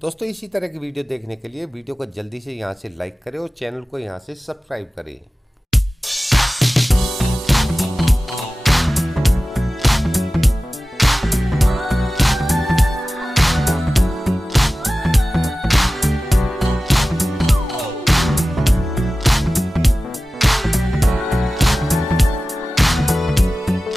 दोस्तों, इसी तरह की वीडियो देखने के लिए वीडियो को जल्दी से यहाँ से लाइक करें और चैनल को यहाँ से सब्सक्राइब करें।